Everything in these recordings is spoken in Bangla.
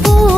不。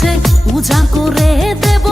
আছে করে দেব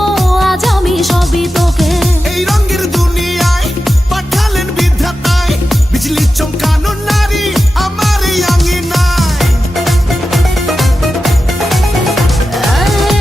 আজ আমি সবই তোকে। এই রঙের দুনিয়ায় পাঠালেন বিধাতায় বিজলি চমকানো নারী আমার আঙিনায়।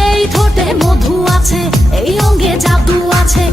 এই ঠোঁটে মধু আছে এই অঙ্গে জাদু আছে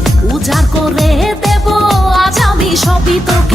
করে দেব আজ আমি সবই তোকে।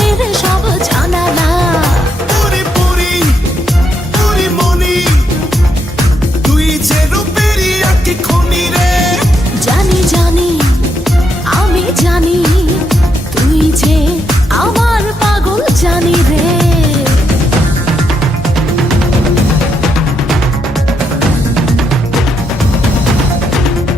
feeling